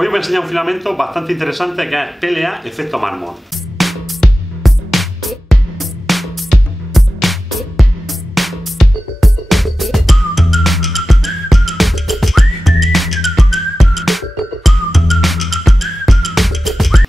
Hoy os voy a enseñar un filamento bastante interesante que es PLA efecto mármol.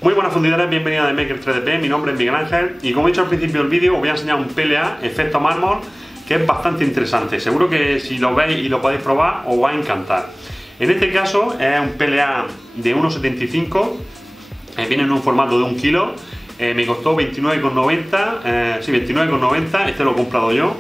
Muy buenas fundidores, bienvenidos a Maker 3DP, mi nombre es Miguel Ángel y como he dicho al principio del vídeo os voy a enseñar un PLA efecto mármol que es bastante interesante, seguro que si lo veis y lo podéis probar os va a encantar. En este caso es un PLA de 1,75, eh, viene en un formato de 1 kilo, eh, me costó 29,90, eh, sí 29,90, este lo he comprado yo.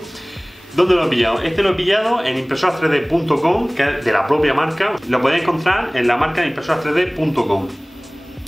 ¿Dónde lo he pillado? Este lo he pillado en impresoras3d.com, que es de la propia marca. Lo podéis encontrar en la marca de impresoras3d.com.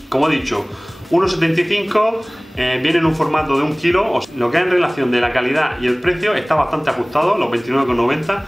Como he dicho, 1,75 eh, viene en un formato de un kilo. Lo que es en relación de la calidad y el precio está bastante ajustado, los 29,90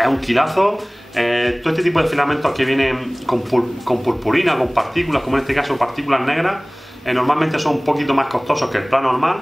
es un kilazo. Eh, todo este tipo de filamentos que vienen con, purpurina, con partículas, como en este caso partículas negras, eh, normalmente son un poquito más costosos que el plan normal.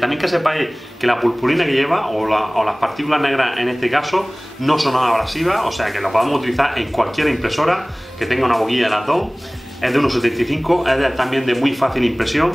también que sepáis que la purpurina que lleva o, o, las partículas negras en este caso no son abrasivas, o sea que lo podemos utilizar en cualquier impresora que tenga una boquilla de latón es de 1,75, es también de muy fácil impresión.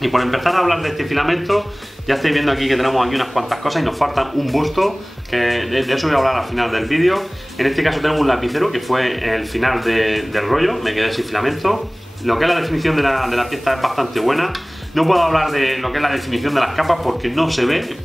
Y por empezar a hablar de este filamento, ya estáis viendo aquí que tenemos aquí unas cuantas cosas y nos falta un busto, que de, eso voy a hablar al final del vídeo. En este caso tenemos un lapicero, que fue el final del rollo, me quedé sin filamento. Lo que es la definición de la, de la pieza es bastante buena. No puedo hablar de lo que es la definición de las capas porque no se ve,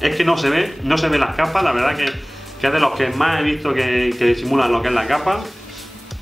es que no se ve, no se ve las capas, la verdad que, que es de los que más he visto que, que disimulan lo que es la capa.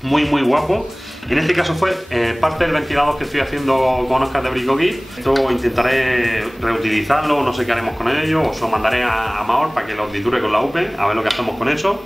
Muy muy guapo. En este caso fue eh, parte del ventilador que estoy haciendo con Oscar de Bricoquí. Esto intentaré reutilizarlo, no sé qué haremos con ello, os lo mandaré a, a para que lo triture con la UPE, a ver lo que hacemos con eso.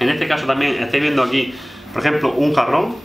En este caso también estáis viendo aquí, por ejemplo, un jarrón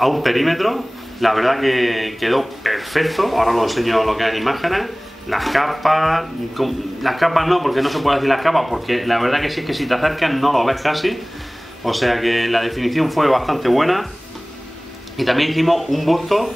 a un perímetro. La verdad que quedó perfecto, ahora os enseño lo que hay en imágenes. Las capas, las capas no, porque no se puede decir las capas, porque la verdad que sí es que si te acercas no lo ves casi. O sea que la definición fue bastante buena. Y también hicimos un busto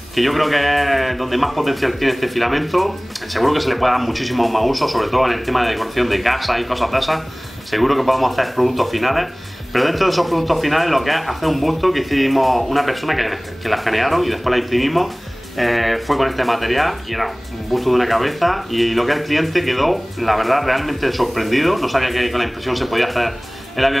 que yo creo que es donde más potencial tiene este filamento. Seguro que se le puede dar muchísimo más uso, sobre todo en el tema de decoración de casa y cosas de esas. Seguro que podemos hacer productos finales. Pero dentro de esos productos finales lo que es hacer un busto que hicimos una persona que, que la escanearon y después la imprimimos. Eh, fue con este material y era un busto de una cabeza y lo que el cliente quedó, la verdad, realmente sorprendido. No sabía que con la impresión se podía hacer. Él había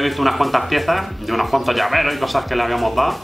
visto unas cuantas piezas de unos cuantos llaveros y cosas que le habíamos dado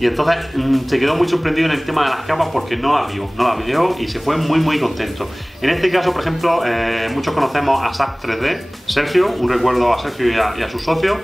y entonces mm, se quedó muy sorprendido en el tema de las capas porque no la vio, no la vio y se fue muy muy contento. En este caso, por ejemplo, eh, muchos conocemos a SAP 3D, Sergio, un recuerdo a Sergio y a, sus socios,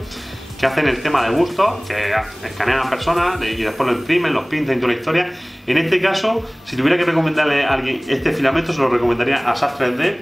que hacen el tema de gusto, que escanean a personas y después lo imprimen, los pintan y toda la historia. En este caso, si tuviera que recomendarle a alguien este filamento, se lo recomendaría a SAP 3D,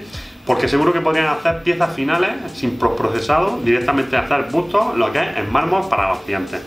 porque seguro que podrían hacer piezas finales sin procesado, directamente hacer bustos, lo que es en mármol para los clientes.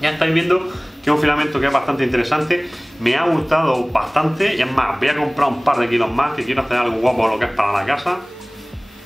Ya estáis viendo que es un filamento que es bastante interesante, me ha gustado bastante y es más, voy a comprar un par de kilos más que quiero hacer algo guapo lo que es para la casa.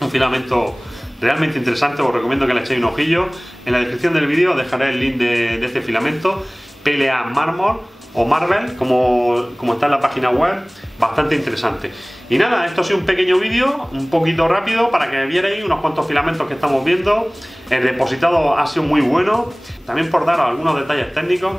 Un filamento realmente interesante, os recomiendo que le echéis un ojillo. En la descripción del vídeo dejaré el link de, este filamento, PLA Marmor o Marvel, como, como está en la página web, bastante interesante. Y nada, esto ha sido un pequeño vídeo, un poquito rápido, para que vierais unos cuantos filamentos que estamos viendo. El depositado ha sido muy bueno, también por dar algunos detalles técnicos.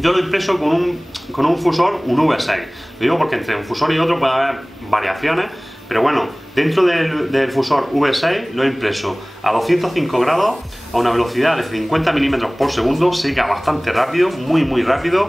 Yo lo impreso con un, con un fusor, un V6. Lo digo porque entre un fusor y otro puede haber variaciones, pero bueno, dentro del, fusor V6 lo he impreso a 205 grados, a una velocidad de 50 milímetros por segundo, seca bastante rápido, muy muy rápido.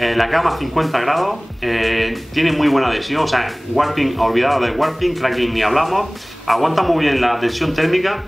Eh, la cama a 50 grados, eh, tiene muy buena adhesión, o sea, warping, olvidado de warping, cracking ni hablamos, aguanta muy bien la tensión térmica,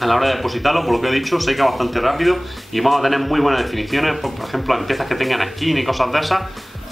a la hora de depositarlo, por lo que he dicho, seca bastante rápido y vamos a tener muy buenas definiciones, por, ejemplo, en piezas que tengan esquina y cosas de esas,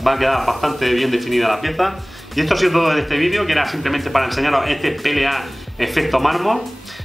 va a quedar bastante bien definida la pieza. Y esto ha sido todo en este vídeo, que era simplemente para enseñaros este PLA efecto mármol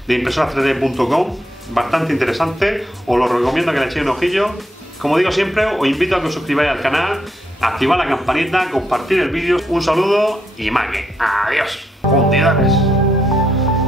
de impresora3d.com, bastante interesante, os lo recomiendo que le echéis un ojillo. Como digo siempre, os invito a que os suscribáis al canal, activar la campanita, compartir el vídeo. Un saludo y mague. Adiós, fundidores.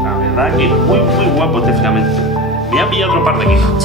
La verdad que muy muy guapo este filamento. Me ha pillado otro par de kilos.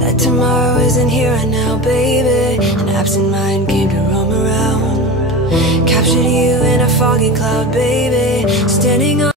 That tomorrow isn't here and now, baby. An absent mind came to roam around. Captured you in a foggy cloud, baby. Standing on